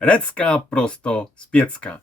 Recka prosto z piecka.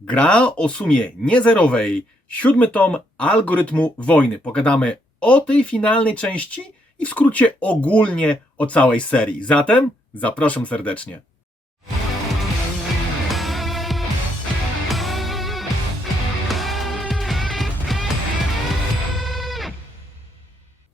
Gra o sumie niezerowej, siódmy tom algorytmu wojny. Pogadamy o tej finalnej części i w skrócie ogólnie o całej serii. Zatem zapraszam serdecznie.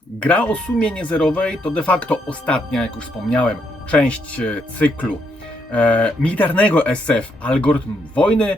Gra o sumie niezerowej to de facto ostatnia, jak już wspomniałem, część e, cyklu e, militarnego SF Algorytm Wojny,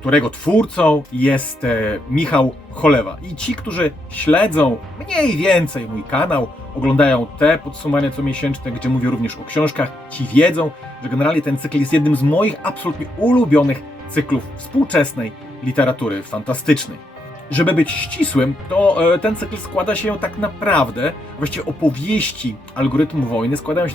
którego twórcą jest e, Michał Cholewa. I ci, którzy śledzą mniej więcej mój kanał, oglądają te podsumowania comiesięczne, gdzie mówię również o książkach, ci wiedzą, że generalnie ten cykl jest jednym z moich absolutnie ulubionych cyklów współczesnej literatury fantastycznej. Żeby być ścisłym, to e, ten cykl składa się tak naprawdę, właściwie opowieści algorytmu wojny składają się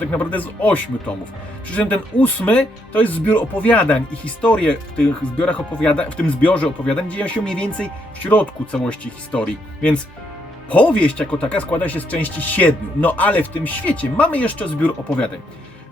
tak naprawdę z ośmiu tomów. Przy czym ten ósmy to jest zbiór opowiadań i historie w tych zbiorach opowiadań, w tym zbiorze opowiadań dzieją się mniej więcej w środku całości historii. Więc powieść jako taka składa się z części siedmiu. No ale w tym świecie mamy jeszcze zbiór opowiadań.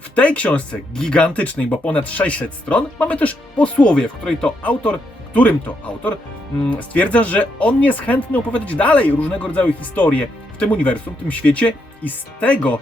W tej książce gigantycznej, bo ponad 600 stron, mamy też posłowie, w której to autor którym to autor mm, stwierdza, że on jest chętny opowiadać dalej różnego rodzaju historie w tym uniwersum, w tym świecie i z tego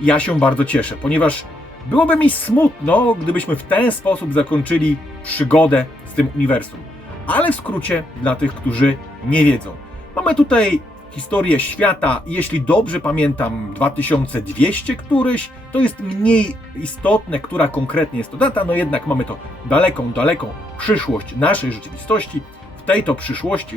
ja się bardzo cieszę, ponieważ byłoby mi smutno, gdybyśmy w ten sposób zakończyli przygodę z tym uniwersum. Ale w skrócie dla tych, którzy nie wiedzą. Mamy tutaj historię świata, jeśli dobrze pamiętam, 2200 któryś, to jest mniej istotne, która konkretnie jest to data, no jednak mamy to daleką, daleką przyszłość naszej rzeczywistości. W tej to przyszłości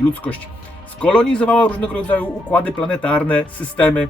ludzkość skolonizowała różnego rodzaju układy planetarne, systemy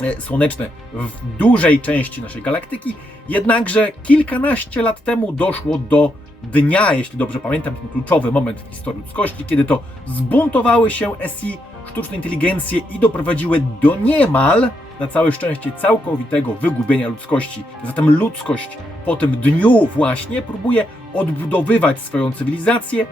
e, słoneczne w dużej części naszej galaktyki, jednakże kilkanaście lat temu doszło do dnia, jeśli dobrze pamiętam, ten kluczowy moment w historii ludzkości, kiedy to zbuntowały się SI sztuczne inteligencje i doprowadziły do niemal, na całe szczęście, całkowitego wygubienia ludzkości. Zatem ludzkość po tym dniu właśnie próbuje odbudowywać swoją cywilizację.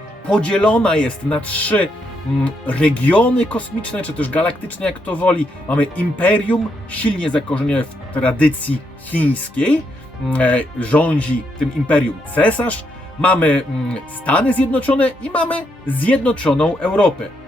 Podzielona jest na trzy mm, regiony kosmiczne, czy też galaktyczne, jak to woli. Mamy imperium, silnie zakorzenione w tradycji chińskiej. Mm, e, rządzi tym imperium cesarz. Mamy mm, Stany Zjednoczone i mamy Zjednoczoną Europę.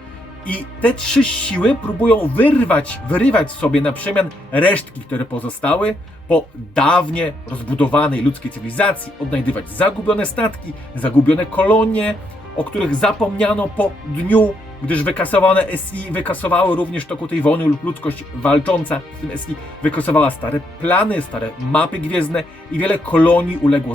I te trzy siły próbują wyrwać, wyrywać sobie na przemian resztki, które pozostały po dawnie rozbudowanej ludzkiej cywilizacji, odnajdywać zagubione statki, zagubione kolonie, o których zapomniano po dniu, gdyż wykasowane SI wykasowały również w toku tej wojny ludzkość walcząca w tym SI wykasowała stare plany, stare mapy gwiezdne i wiele kolonii uległo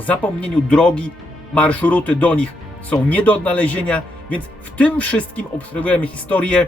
zapomnieniu drogi, marszruty do nich są nie do odnalezienia, więc w tym wszystkim obserwujemy historię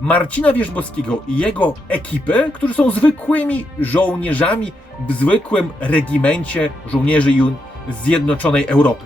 Marcina Wierzbowskiego i jego ekipy, którzy są zwykłymi żołnierzami w zwykłym regimencie żołnierzy Zjednoczonej Europy.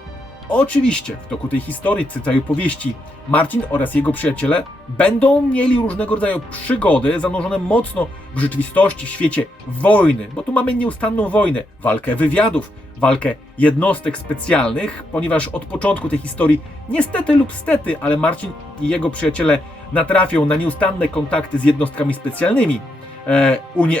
Oczywiście w toku tej historii, całej powieści, Marcin oraz jego przyjaciele będą mieli różnego rodzaju przygody zanurzone mocno w rzeczywistości, w świecie wojny, bo tu mamy nieustanną wojnę, walkę wywiadów, walkę jednostek specjalnych, ponieważ od początku tej historii, niestety lub stety, ale Marcin i jego przyjaciele natrafią na nieustanne kontakty z jednostkami specjalnymi e, Unii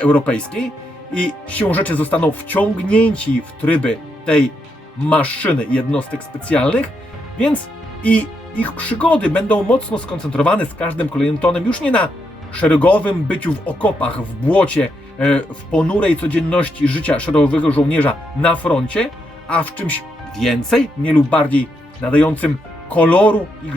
Europejskiej i siłą rzeczy zostaną wciągnięci w tryby tej maszyny jednostek specjalnych, więc i ich przygody będą mocno skoncentrowane z każdym kolejnym tonem już nie na szeregowym byciu w okopach, w błocie, e, w ponurej codzienności życia szeregowego żołnierza na froncie, a w czymś więcej, nie lub bardziej nadającym koloru ich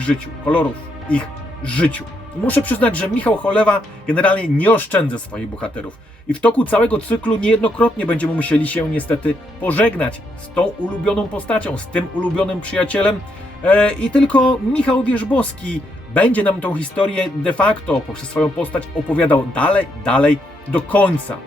życiu, kolorów ich życiu. I muszę przyznać, że Michał Cholewa generalnie nie oszczędza swoich bohaterów. I w toku całego cyklu niejednokrotnie będziemy musieli się niestety pożegnać z tą ulubioną postacią, z tym ulubionym przyjacielem. E, I tylko Michał Wierzbowski będzie nam tą historię de facto poprzez swoją postać opowiadał dalej, dalej do końca,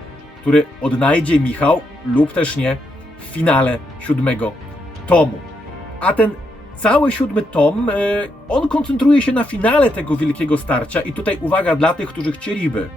który odnajdzie Michał lub też nie w finale siódmego tomu. A ten cały siódmy tom, e, on koncentruje się na finale tego wielkiego starcia i tutaj uwaga dla tych, którzy chcieliby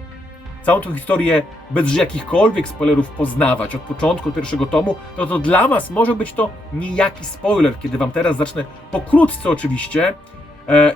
całą tą historię bez jakichkolwiek spoilerów poznawać od początku pierwszego tomu, no to dla Was może być to niejaki spoiler, kiedy Wam teraz zacznę pokrótce oczywiście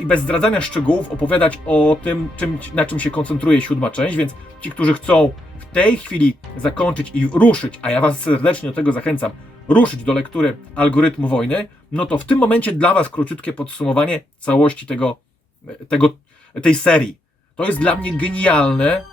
i bez zdradzania szczegółów opowiadać o tym, czym, na czym się koncentruje siódma część, więc ci, którzy chcą w tej chwili zakończyć i ruszyć, a ja Was serdecznie do tego zachęcam, ruszyć do lektury algorytmu wojny, no to w tym momencie dla Was króciutkie podsumowanie całości tego, tego, tej serii. To jest dla mnie genialne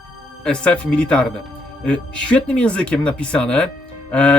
SF militarne. Y, Świetnym językiem napisane, e,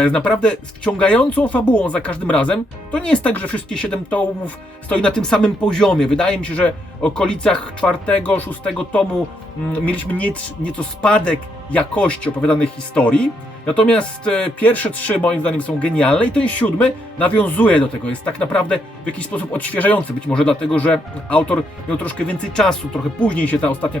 z naprawdę wciągającą fabułą za każdym razem. To nie jest tak, że wszystkie 7 tomów stoi na tym samym poziomie. Wydaje mi się, że w okolicach czwartego, szóstego tomu mm, mieliśmy nieco, nieco spadek jakości opowiadanych historii. Natomiast e, pierwsze trzy moim zdaniem są genialne i ten siódmy nawiązuje do tego. Jest tak naprawdę w jakiś sposób odświeżający. Być może dlatego, że autor miał troszkę więcej czasu, trochę później się ta ostatnia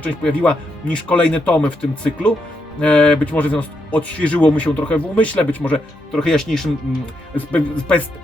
część pojawiła niż kolejne tomy w tym cyklu. E, Być może odświeżyło mu się trochę w umyśle, być może trochę jaśniejszym mm,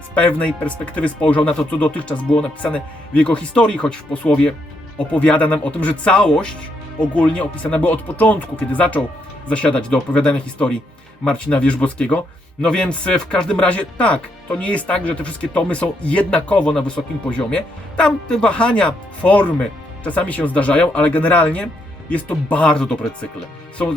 z pewnej perspektywy spojrzał na to, co dotychczas było napisane w jego historii, choć w posłowie opowiada nam o tym, że całość ogólnie opisana była od początku, kiedy zaczął zasiadać do opowiadania historii Marcina Wierzbowskiego. No więc e, w każdym razie tak, to nie jest tak, że te wszystkie tomy są jednakowo na wysokim poziomie. Tam te wahania formy czasami się zdarzają, ale generalnie jest to bardzo dobre cykle. Są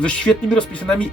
ze świetnymi rozpisanymi,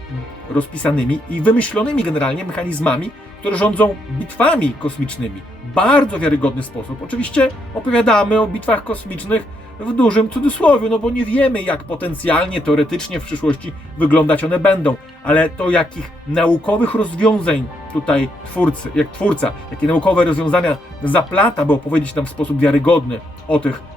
rozpisanymi i wymyślonymi generalnie mechanizmami, które rządzą bitwami kosmicznymi. Bardzo wiarygodny sposób. Oczywiście opowiadamy o bitwach kosmicznych w dużym cudzysłowie, no bo nie wiemy, jak potencjalnie, teoretycznie w przyszłości wyglądać one będą, ale to jakich naukowych rozwiązań tutaj twórcy, jak twórca, jakie naukowe rozwiązania zaplata, by opowiedzieć nam w sposób wiarygodny o tych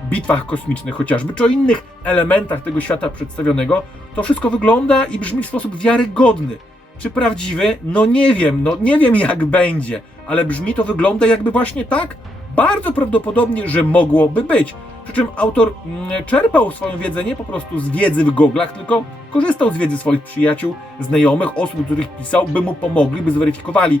bitwach kosmicznych chociażby, czy o innych elementach tego świata przedstawionego, to wszystko wygląda i brzmi w sposób wiarygodny. Czy prawdziwy? No nie wiem, no nie wiem jak będzie, ale brzmi to wygląda jakby właśnie tak, bardzo prawdopodobnie, że mogłoby być. Przy czym autor mm, czerpał swoją wiedzę nie po prostu z wiedzy w goglach, tylko korzystał z wiedzy swoich przyjaciół, znajomych, osób, których pisał, by mu pomogli, by zweryfikowali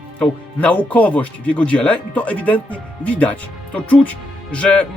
tą naukowość w jego dziele i to ewidentnie widać. To czuć, że mm,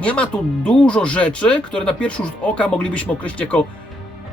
nie ma tu dużo rzeczy, które na pierwszy rzut oka moglibyśmy określić jako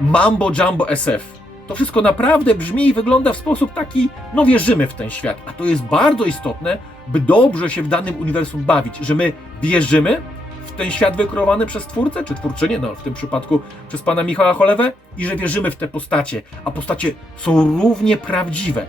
mambo jumbo SF. To wszystko naprawdę brzmi i wygląda w sposób taki, no wierzymy w ten świat, a to jest bardzo istotne, by dobrze się w danym uniwersum bawić, że my wierzymy w ten świat wykreowany przez twórcę, czy twórczynię, no w tym przypadku przez pana Michała Cholewę i że wierzymy w te postacie, a postacie są równie prawdziwe.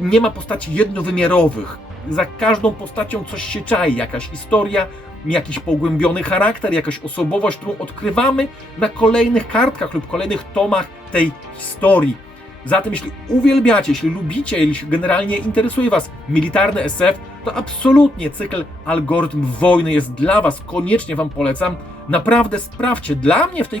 Nie ma postaci jednowymiarowych. Za każdą postacią coś się czai, jakaś historia, jakiś pogłębiony charakter, jakaś osobowość, którą odkrywamy na kolejnych kartkach lub kolejnych tomach tej historii. Zatem jeśli uwielbiacie, jeśli lubicie, jeśli generalnie interesuje Was militarny SF, to absolutnie cykl Algorytm Wojny jest dla Was, koniecznie Wam polecam. Naprawdę sprawdźcie. Dla mnie w tej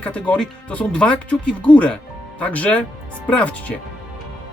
kategorii to są dwa kciuki w górę. Także sprawdźcie.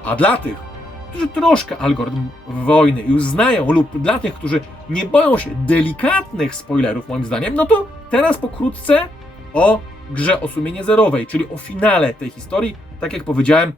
A dla tych, którzy troszkę algorytm wojny już znają, lub dla tych, którzy nie boją się delikatnych spoilerów, moim zdaniem, no to teraz pokrótce o grze o sumienie zerowej, czyli o finale tej historii. Tak jak powiedziałem,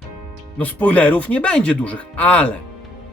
no spoilerów nie będzie dużych, ale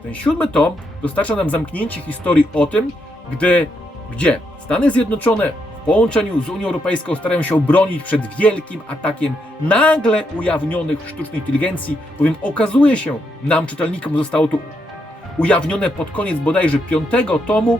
ten siódmy tom dostarcza nam zamknięcie historii o tym, gdy, gdzie Stany Zjednoczone połączeniu z Unią Europejską starają się obronić przed wielkim atakiem nagle ujawnionych sztucznej inteligencji, bowiem okazuje się, nam czytelnikom zostało to ujawnione pod koniec bodajże piątego tomu,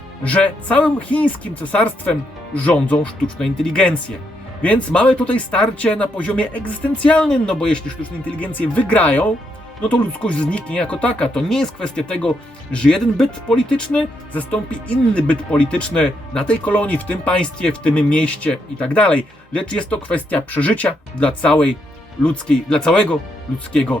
że całym chińskim cesarstwem rządzą sztuczne inteligencje. Więc mamy tutaj starcie na poziomie egzystencjalnym, no bo jeśli sztuczne inteligencje wygrają, no to ludzkość zniknie jako taka. To nie jest kwestia tego, że jeden byt polityczny zastąpi inny byt polityczny na tej kolonii, w tym państwie, w tym mieście i tak dalej, lecz jest to kwestia przeżycia dla całej ludzkiej, dla całego ludzkiego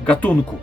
gatunku.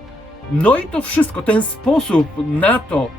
No i to wszystko, ten sposób na to,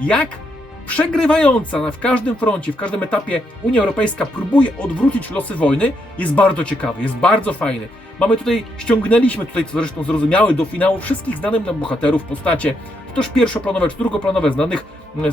jak przegrywająca na- w każdym froncie, w każdym etapie Unia Europejska próbuje odwrócić losy wojny, jest bardzo ciekawy, jest bardzo fajny. Mamy tutaj, ściągnęliśmy tutaj, co zresztą zrozumiałe, do finału wszystkich znanych nam bohaterów, postacie, też pierwszoplanowe, czy drugoplanowe, znanych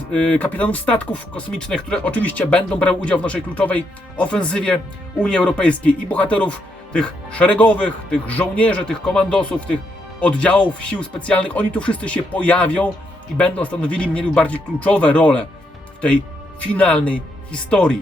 yy, kapitanów statków kosmicznych, które oczywiście będą brały udział w naszej kluczowej ofensywie Unii Europejskiej i bohaterów tych szeregowych, tych żołnierzy, tych komandosów, tych oddziałów sił specjalnych, oni tu wszyscy się pojawią i będą stanowili mniej lub bardziej kluczowe role w tej finalnej historii.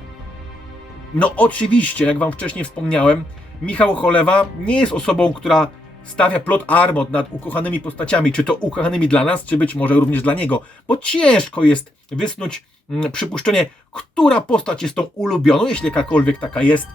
No oczywiście, jak wam wcześniej wspomniałem, Michał Cholewa nie jest osobą, która stawia plot armor nad ukochanymi postaciami, czy to ukochanymi dla nas, czy być może również dla niego, bo ciężko jest wysnuć mm, przypuszczenie, która postać jest tą ulubioną, jeśli jakakolwiek taka jest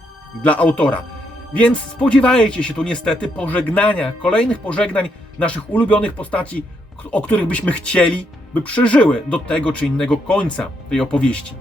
dla autora. Więc spodziewajcie się tu niestety pożegnania, kolejnych pożegnań naszych ulubionych postaci, o których byśmy chcieli, by przeżyły do tego czy innego końca tej opowieści.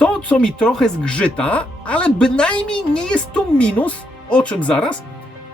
To, co mi trochę zgrzyta, ale bynajmniej nie jest to minus, o czym zaraz,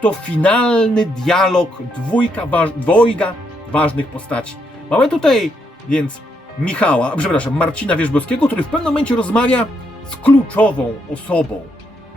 to finalny dialog dwójka, dwojga ważnych postaci. Mamy tutaj więc Michała, przepraszam, Marcina Wierzbowskiego, który w pewnym momencie rozmawia z kluczową osobą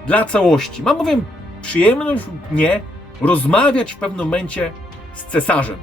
dla całości. Mam bowiem przyjemność lub nie rozmawiać w pewnym momencie z cesarzem.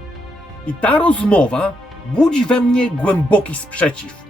I ta rozmowa budzi we mnie głęboki sprzeciw,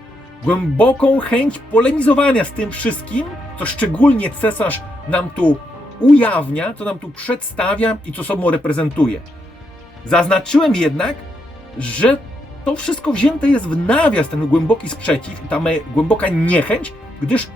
głęboką chęć polemizowania z tym wszystkim, co szczególnie cesarz nam tu ujawnia, co nam tu przedstawia i co sobą reprezentuje. Zaznaczyłem jednak, że to wszystko wzięte jest w nawias, ten głęboki sprzeciw i ta głęboka niechęć, gdyż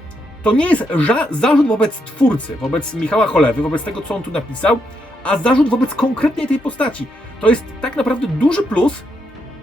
to nie jest ża- zarzut wobec twórcy, wobec Michała Cholewy, wobec tego, co on tu napisał, a zarzut wobec konkretnej tej postaci. To jest tak naprawdę duży plus,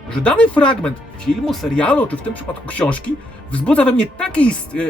że dany fragment filmu, serialu, czy w tym przypadku książki, wzbudza we mnie takie e,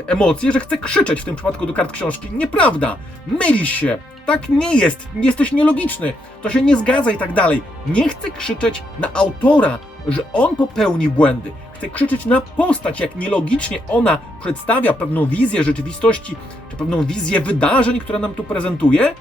emocje, że chcę krzyczeć w tym przypadku do kart książki. Nieprawda! Mylisz się! Tak nie jest! Jesteś nielogiczny! To się nie zgadza i tak dalej. Nie chcę krzyczeć na autora, że on popełni błędy. Chcę krzyczeć na postać, jak nielogicznie ona przedstawia pewną wizję rzeczywistości, czy pewną wizję wydarzeń, które nam tu prezentuje.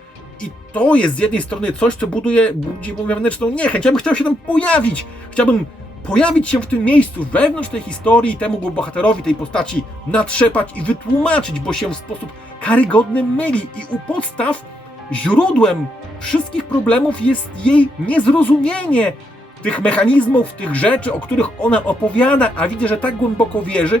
I to jest z jednej strony coś, co buduje, budzi wewnętrzną niechęć. Ja bym chciał się tam pojawić. Chciałbym pojawić się w tym miejscu, wewnątrz tej historii, temu bohaterowi, tej postaci natrzepać i wytłumaczyć, bo się w sposób karygodny myli. I u podstaw źródłem wszystkich problemów jest jej niezrozumienie tych mechanizmów, tych rzeczy, o których ona opowiada, a widzę, że tak głęboko wierzy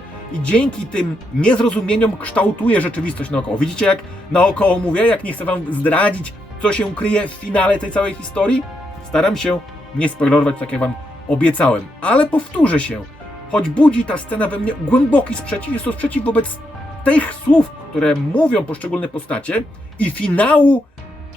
i dzięki tym niezrozumieniom kształtuje rzeczywistość naokoło. Widzicie, jak naokoło mówię, jak nie chcę wam zdradzić, co się kryje w finale tej całej historii? Staram się nie spoilerować, tak jak wam obiecałem. Ale powtórzę się, choć budzi ta scena we mnie głęboki sprzeciw, jest to sprzeciw wobec tych słów, które mówią poszczególne postacie i finału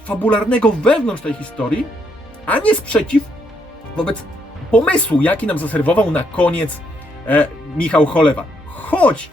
fabularnego wewnątrz tej historii, a nie sprzeciw wobec pomysłu, jaki nam zaserwował na koniec e, Michał Cholewa. Choć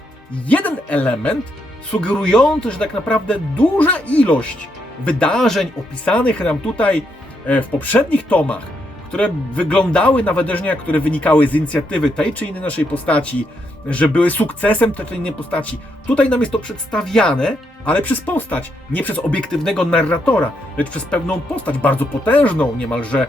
jeden element sugerujący, że tak naprawdę duża ilość wydarzeń opisanych nam tutaj e, w poprzednich tomach, które wyglądały na wydarzenia, które wynikały z inicjatywy tej czy innej naszej postaci, że były sukcesem tej czy innej postaci. Tutaj nam jest to przedstawiane, ale przez postać, nie przez obiektywnego narratora, lecz przez pewną postać, bardzo potężną niemalże,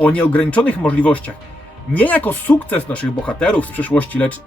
o nieograniczonych możliwościach. Nie jako sukces naszych bohaterów z przeszłości, lecz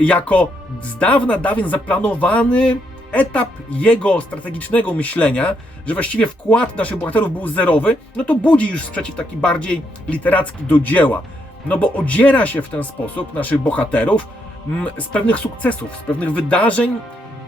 jako z dawna dawien zaplanowany etap jego strategicznego myślenia, że właściwie wkład naszych bohaterów był zerowy, no to budzi już sprzeciw taki bardziej literacki do dzieła. No bo odziera się w ten sposób naszych bohaterów mm, z pewnych sukcesów, z pewnych wydarzeń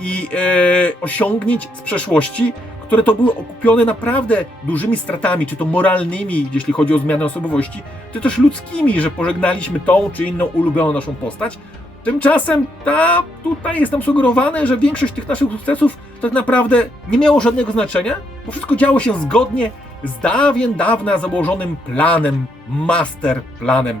i e, osiągnięć z przeszłości, które to były okupione naprawdę dużymi stratami, czy to moralnymi, jeśli chodzi o zmianę osobowości, czy też ludzkimi, że pożegnaliśmy tą czy inną ulubioną naszą postać. Tymczasem ta, tutaj jest nam sugerowane, że większość tych naszych sukcesów tak naprawdę nie miało żadnego znaczenia, bo wszystko działo się zgodnie z dawien dawna założonym planem, master planem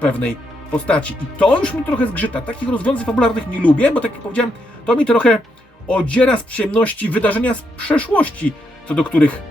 pewnej postaci. I to już mi trochę zgrzyta. Takich rozwiązań fabularnych nie lubię, bo tak jak powiedziałem, to mi trochę odziera z przyjemności wydarzenia z przeszłości, co do których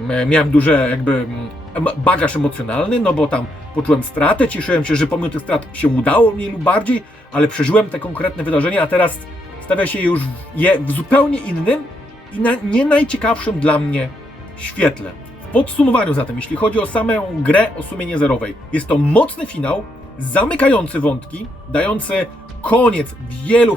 mm, miałem duże jakby mm, bagaż emocjonalny, no bo tam poczułem stratę, cieszyłem się, że pomimo tych strat się udało mniej lub bardziej, ale przeżyłem te konkretne wydarzenia, a teraz stawia się już je w zupełnie innym i na nie najciekawszym dla mnie świetle. W podsumowaniu zatem, jeśli chodzi o samą grę o sumienie zerowej, jest to mocny finał, zamykający wątki, dający koniec wielu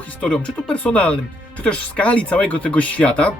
historiom, czy to personalnym, czy też w skali całego tego świata,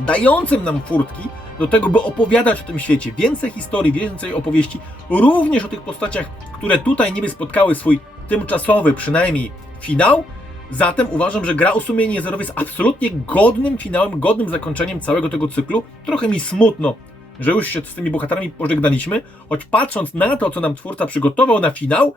dającym nam furtki do tego, by opowiadać o tym świecie więcej historii, więcej opowieści, również o tych postaciach, które tutaj niby spotkały swój tymczasowy przynajmniej finał. Zatem uważam, że gra o sumienie zerowe jest absolutnie godnym finałem, godnym zakończeniem całego tego cyklu. Trochę mi smutno, że już się z tymi bohaterami pożegnaliśmy, choć patrząc na to, co nam twórca przygotował na finał,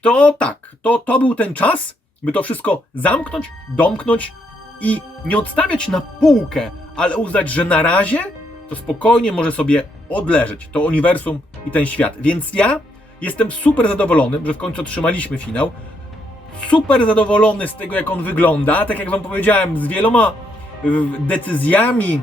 to tak, to, to był ten czas, by to wszystko zamknąć, domknąć i nie odstawiać na półkę, ale uznać, że na razie to spokojnie może sobie odleżeć to uniwersum i ten świat. Więc ja jestem super zadowolony, że w końcu otrzymaliśmy finał. Super zadowolony z tego, jak on wygląda. Tak jak Wam powiedziałem, z wieloma y, decyzjami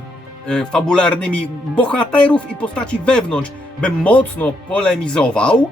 y, fabularnymi bohaterów i postaci wewnątrz bym mocno polemizował.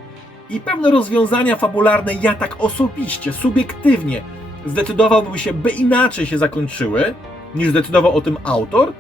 i pewne rozwiązania fabularne ja tak osobiście, subiektywnie zdecydowałbym się, by inaczej się zakończyły, niż zdecydował o tym autor,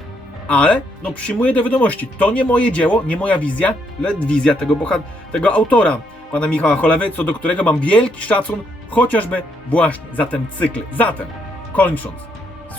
ale no przyjmuję do wiadomości, to nie moje dzieło, nie moja wizja, lecz wizja tego, bohat- tego autora, pana Michała Cholewy, co do którego mam wielki szacun, chociażby właśnie za ten cykl. Zatem, kończąc,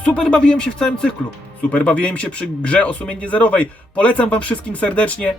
super bawiłem się w całym cyklu, super bawiłem się przy grze o sumiennie zerowej, polecam wam wszystkim serdecznie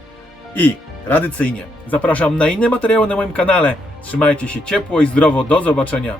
i tradycyjnie zapraszam na inne materiały na moim kanale. Trzymajcie się ciepło i zdrowo, do zobaczenia,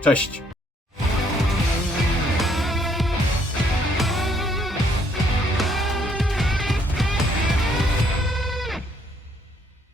cześć!